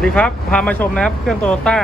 วัสดีครับ พามาชมนะครับ เครื่องโตโยต้า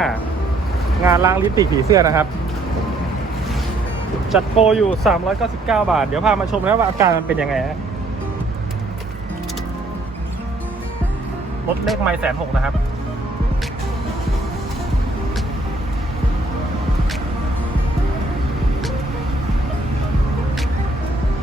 งานล้างลิปติกผีเสื้อนะครับ จัดโปรอยู่ 399 บาท เดี๋ยวพามาชมนะว่าอาการมันเป็นยังไงรถเลขไมล์แสนหกนะครับ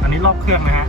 อันนี้รอบเครื่องนะฮะ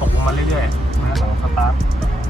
ตกลงมาเรื่อยๆนะฮะหลังสตาร์ท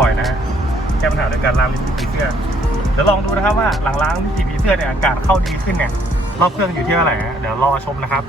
บ่อยนะฮะแก้ปัญหาโดยการล้างลิ้นจี่ผีเสื้อเดี๋ยวลองดูนะครับว่าหลังล้างลิ้นจี่ผีเสื้อเนี่ยอากาศเข้าดีขึ้นเนี่ยรอบเครื่องอยู่ที่เท่าไหร่ฮะเดี๋ยวรอชมนะครับ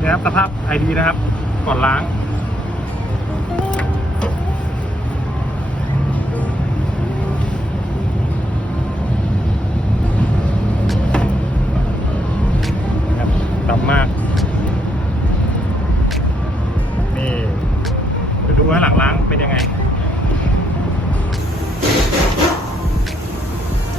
นะครับสภาพไอดีนะครับก่อนล้าง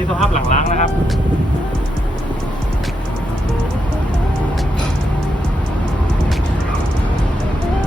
นี้สภาพหลังล้างนะครับ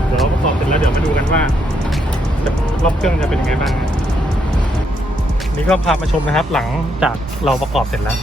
เดี๋ยวเราประกอบเสร็จแล้วเดี๋ยวมาดูกันว่า รอบเครื่องจะเป็นยังไงบ้าง นี่ก็พามาชมนะครับ หลังจากเราประกอบเสร็จแล้ว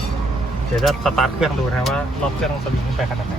เดี๋ยวจะสตาร์ทเครื่องดูนะว่ารอบเครื่องสวิงไปขนาดไหน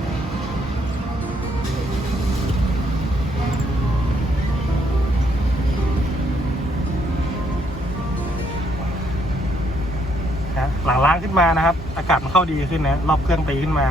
ขึ้นมานะครับ อากาศมันเข้าดีขึ้นนะ รอบเครื่องตีขึ้นมา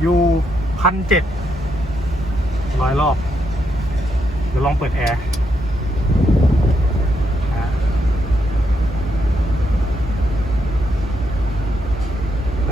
อยู่พันเจ็ดร้อยรอบ เดี๋ยวลองเปิดแอร์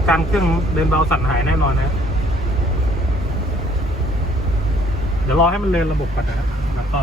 การเครื่องเดินเบาสั่นหายแน่นอนนะ เดี๋ยวรอให้มันเดินระบบก่อนนะครับ แล้วก็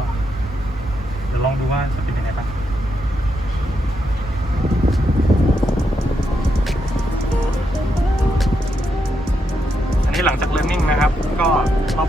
เดี๋ยวลองดูว่าจะเป็นยังไงบ้าง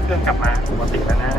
เครื่องกลับมาปกติแล้วนะ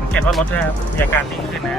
สังเกตว่ารถจะมีอาการดีขึ้นนะ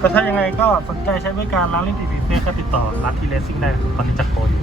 ก็ถ้ายังไงก็สนใจใช้บริการร้านลิ้นจี่ผีเสื้อก็ติดต่อร้านทีเลสซิ่งได้ตอนนี้จัดโปรอยู่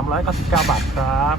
399 บาทครับ